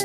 เท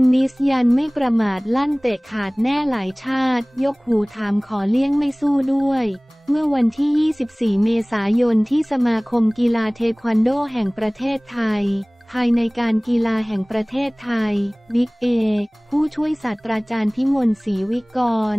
นนิสยันไม่ประมาทลั่นเตะขาดแน่หลายชาติ ยกหูถามขอเลี่ยงไม่สู้ด้วย เมื่อวันที่ 24 เมษายนที่สมาคมกีฬาเทควันโดแห่งประเทศไทย ภายในการกีฬาแห่งประเทศไทย บิ๊กเอ ผู้ช่วยศาสตราจารย์พิมลศรีวิกร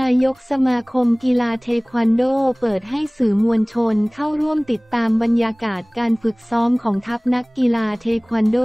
นายกสมาคมกีฬาเทควันโดเปิดให้สื่อมวลชนเข้าร่วมติดตามบรรยากาศการฝึกซ้อมของทัพนักกีฬาเทควันโด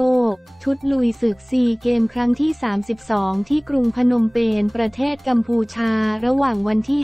ชุดลุยศึกซีเกมครั้งที่ 32 ที่กรุงพนมเปญประเทศกัมพูชา ระหว่างวันที่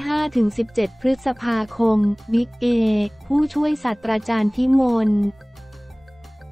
5-17 พฤษภาคม บิ๊กเอ ผู้ช่วยศาสตราจารย์พิมล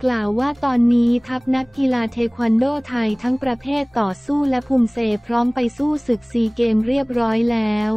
กล่าวว่าตอนนี้ทัพนักกีฬาเทควันโดไทยทั้งประเภทต่อสู้และภูมิเซพร้อมไปสู้ศึกซีเกมเรียบร้อยแล้ว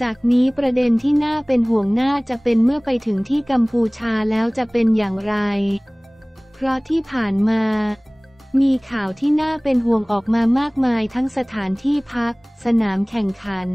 จากนี้ประเด็นที่น่าเป็นห่วงน่าจะเป็นเมื่อไปถึงที่กัมพูชาแล้วจะเป็นอย่างไร เพราะที่ผ่านมา มีข่าวที่น่าเป็นห่วงออกมามากมายทั้งสถานที่พัก สนามแข่งขัน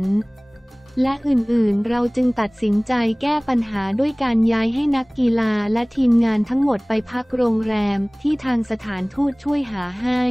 และอื่นๆ เราจึงตัดสินใจแก้ปัญหาด้วยการย้ายให้นักกีฬาและทีมงานทั้งหมดไปพักโรงแรมที่ทางสถานทูตช่วยหาให้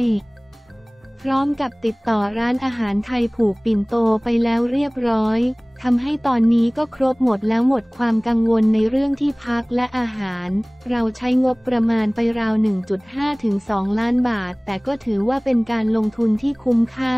พร้อมกับติดต่อร้านอาหารไทยผูกปิ่นโตไปแล้วเรียบร้อยทำให้ตอนนี้ก็ครบหมดแล้วหมดความกังวลในเรื่องที่พักและอาหาร เราใช้งบประมาณไปราว 1.5 ถึง 2 ล้านบาท แต่ก็ถือว่าเป็นการลงทุนที่คุ้มค่า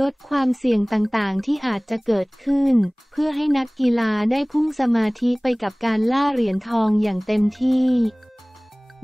ลดความเสี่ยงต่างๆ ที่อาจจะเกิดขึ้น เพื่อให้นักกีฬาได้พุ่งสมาธิไปกับการล่าเหรียญทองอย่างเต็มที่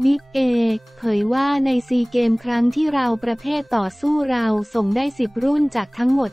บิ๊กเอกเผยว่าในซีเกมครั้งที่เราประเภทต่อสู้เราส่งได้ 10 รุ่นจากทั้งหมด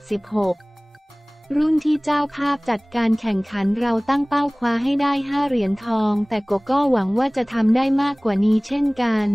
16 รุ่นที่เจ้าภาพจัดการแข่งขันเราตั้งเป้าคว้าให้ได้ 5 เหรียญทอง แต่ก็ก็หวังว่าจะทำได้มากกว่านี้เช่นกัน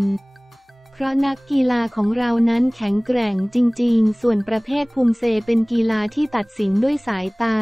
ราะนักกีฬาของเรานั้นแข็งแกร่งจริง ๆ ส่วนประเภทภูมิเซเป็นกีฬาที่ตัดสินด้วยสายตา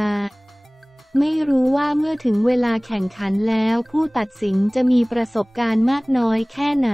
ไม่รู้ว่าเมื่อถึงเวลาแข่งขันแล้วผู้ตัดสินจะมีประสบการณ์มากน้อยแค่ไหน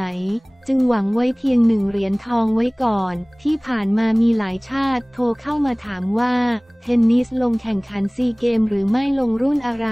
จึงหวังไว้เพียงหนึ่งเหรียญทองไว้ก่อน ที่ผ่านมามีหลายชาติโทรเข้ามาถามว่า เทนนิสลงแข่งขันซีเกมหรือไม่ลงรุ่นอะไร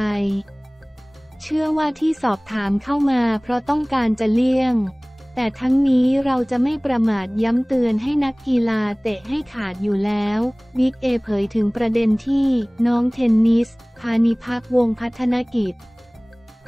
เชื่อว่าที่สอบถามเข้ามาเพราะต้องการจะเลี่ยง แต่ทั้งนี้เราจะไม่ประมาทย้ำเตือนให้นักกีฬาเตะให้ขาดอยู่แล้วบิ๊กเอเผยถึงประเด็นที่น้องเทนนิส พานิพักวงพัฒนกิจ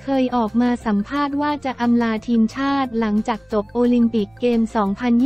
เคยออกมาสัมภาษณ์ว่าจะอำลาทีมชาติหลังจากจบโอลิมปิกเกมส์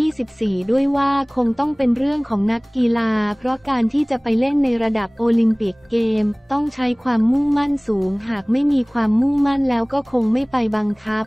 2024 ด้วยว่าคงต้องเป็นเรื่องของนักกีฬา เพราะการที่จะไปเล่นในระดับโอลิมปิกเกมส์ ต้องใช้ความมุ่งมั่นสูง หากไม่มีความมุ่งมั่นแล้วก็คงไม่ไปบังคับ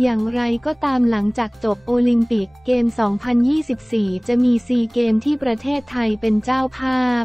อย่างไรก็ตามหลังจากจบโอลิมปิกเกมส์ 2024 จะมีซีเกมส์ที่ประเทศไทยเป็นเจ้าภาพ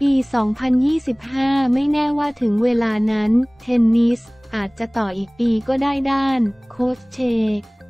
ปี 2025 ไม่แน่ว่าถึงเวลานั้น เทนนิส อาจจะต่ออีกปีก็ได้ด้าน โค้ชเช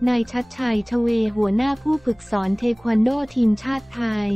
นายชัดชัยชเวหัวหน้าผู้ฝึกสอนเทควันโดทีมชาติไทย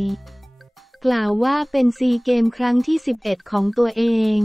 กล่าวว่าเป็นซีเกมครั้งที่ 11 ของตัวเอง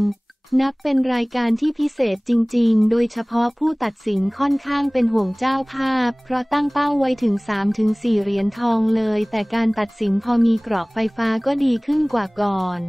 นับเป็นรายการที่พิเศษจริง ๆ โดยเฉพาะผู้ตัดสินค่อนข้างเป็นห่วงเจ้าภาพ เพราะตั้งเป้าไว้ถึง 3-4 เหรียญทองเลย แต่การตัดสินพอมีเกราะไฟฟ้าก็ดีขึ้นกว่าก่อน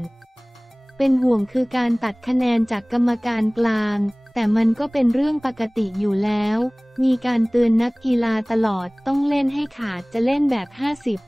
เป็นห่วงคือการตัดคะแนนจากกรรมการกลาง แต่มันก็เป็นเรื่องปกติอยู่แล้ว มีการเตือนนักกีฬาตลอดต้องเล่นให้ขาดจะเล่นแบบ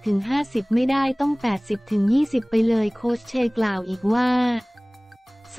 50-50 ไม่ได้ต้อง 80-20 ไปเลยโค้ชเชกล่าวอีกว่า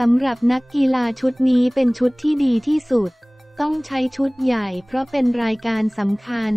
สำหรับนักกีฬาชุดนี้เป็นชุดที่ดีที่สุด ต้องใช้ชุดใหญ่เพราะเป็นรายการสำคัญ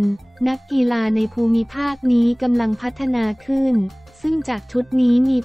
นักกีฬาในภูมิภาคนี้กำลังพัฒนาขึ้น ซึ่งจากชุดนี้มี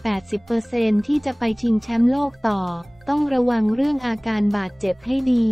80%ที่จะไปชิงแชมป์โลกต่อ ต้องระวังเรื่องอาการบาดเจ็บให้ดี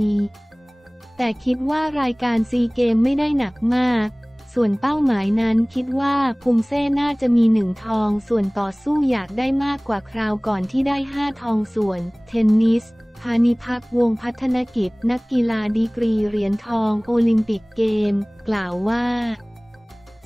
แต่คิดว่ารายการซีเกมไม่ได้หนักมาก ส่วนเป้าหมายนั้นคิดว่าภูมิเซ่น่าจะมีหนึ่งทอง ส่วนต่อสู้อยากได้มากกว่าคราวก่อนที่ได้ห้าทองส่วน เทนนิสพานิพักวงพัฒนกิจ นักกีฬาดีกรีเหรียญทองโอลิมปิกเกม กล่าวว่า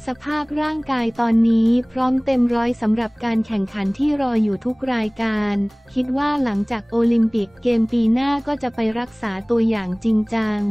สภาพร่างกายตอนนี้พร้อมเต็มร้อยสำหรับการแข่งขันที่รออยู่ทุกรายการ คิดว่าหลังจากโอลิมปิกเกมปีหน้าก็จะไปรักษาตัวอย่างจริงจัง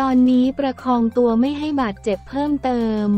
ตอนนี้ประคองตัวไม่ให้บาดเจ็บเพิ่มเติม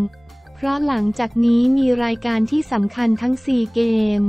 เพราะหลังจากนี้มีรายการที่สำคัญทั้ง 4 เกม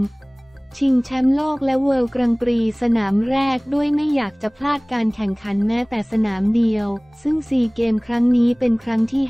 ชิงแชมป์โลกและเวิลด์กรังปรีสนามแรกด้วยไม่อยากจะพลาดการแข่งขันแม้แต่สนามเดียว ซึ่งซีเกมครั้งนี้เป็นครั้งที่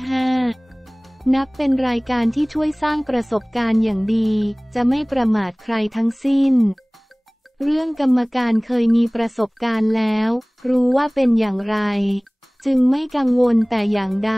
5 นับเป็นรายการที่ช่วยสร้างประสบการณ์อย่างดี จะไม่ประมาทใครทั้งสิ้นเรื่องกรรมการเคยมีประสบการณ์แล้ว รู้ว่าเป็นอย่างไร จึงไม่กังวลแต่อย่างใด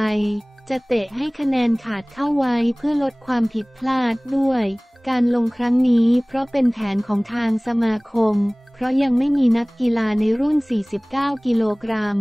จะเตะให้คะแนนขาดเข้าไว้เพื่อลดความผิดพลาดด้วย การลงครั้งนี้เพราะเป็นแผนของทางสมาคม เพราะยังไม่มีนักกีฬาในรุ่น 49 กิโลกรัม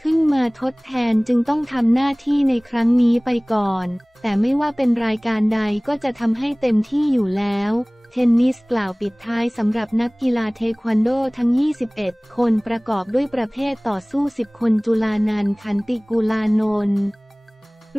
ขึ้นมาทดแทนจึงต้องทำหน้าที่ในครั้งนี้ไปก่อน แต่ไม่ว่าเป็นรายการใดก็จะทำให้เต็มที่อยู่แล้ว เทนนิสกล่าวปิดท้ายสำหรับนักกีฬาเทควันโดทั้ง 21 คนประกอบด้วยประเภทต่อสู้ 10 คนจุลานันขันติกุลานนท์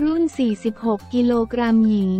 รุ่น 46 กิโลกรัมหญิง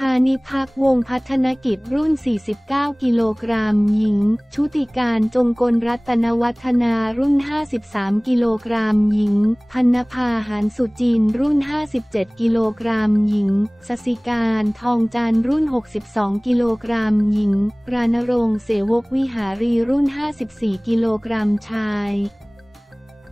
พานิพักวงพัฒนกิจรุ่น 49 กิโลกรัมหญิง ชุติการจงกลรัตนวัฒนารุ่น 53 กิโลกรัมหญิง พันนภาหารสุจินรุ่น 57 กิโลกรัมหญิง สสิการทองจันรุ่น 62 กิโลกรัมหญิง รานรงเสวกวิหารีรุ่น 54 กิโลกรัมชาย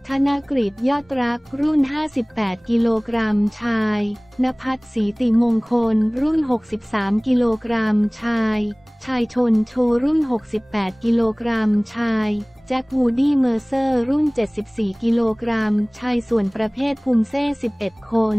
ธนกฤษยอดรักรุ่น 58 กิโลกรัมชาย นภัสศีติมงคล รุ่น 63 กิโลกรัมชาย ชายชนโชรุ่น 68 กิโลกรัมชายแจ็ควูดี้เมอร์เซอร์รุ่น 74 กิโลกรัม ชายส่วนประเภทภูมิเซ่ 11 คน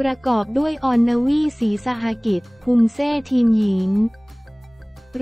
ประกอบด้วยออนนวีศรีสหกิจ ภูมิเซ่ทีมหญิง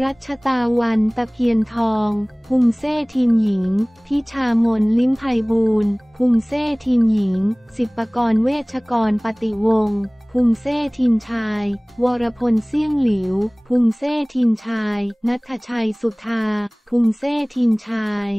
รัชตาวันตะเพียนทองภูมิเซ่ทีมหญิง พิชามนลิ้มไพบูลพุมเซ่ทีมหญิง สิบปกรเวชกรปฏิวงศ์พุมเซ่ทีมชาย วรพลเสี่ยงหลิวพุมเซ่ทีมชาย นัทชัยสุธาภูมิเซ่ทีมชาย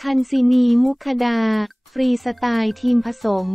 ทันซินีมุขดา ฟรีสไตล์ทีมผสม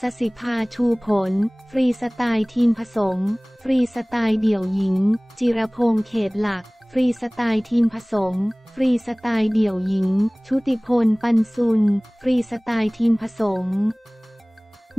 สสิภาชูผล ฟรีสไตล์ทีมผสม ฟรีสไตล์เดี่ยวหญิง จิรพงษ์เขตหลัก ฟรีสไตล์ทีมผสม ฟรีสไตล์เดี่ยวหญิง ชุติพลปันซุนฟรีสไตล์ทีมผสม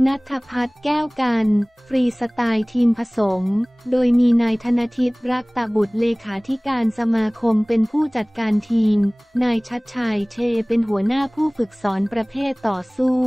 นัทพัฒน์แก้วกัน ฟรีสไตล์ทีมผสม โดยมีนายธนทิตรักตะบุตรเลขาธิการสมาคมเป็นผู้จัดการทีม นายชัดชัยเชเป็นหัวหน้าผู้ฝึกสอนประเภทต่อสู้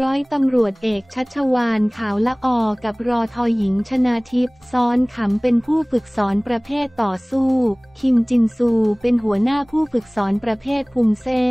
ร้อยตำรวจเอกชัชวานขาวละออกับรอทอหญิงชนาทิพย์ซ้อนขำเป็นผู้ฝึกสอนประเภทต่อสู้ คิมจินซูเป็นหัวหน้าผู้ฝึกสอนประเภทภูมิเซ่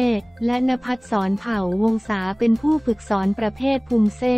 และนภัสสอนเผ่าวงศาเป็นผู้ฝึกสอนประเภทภูมิเซ่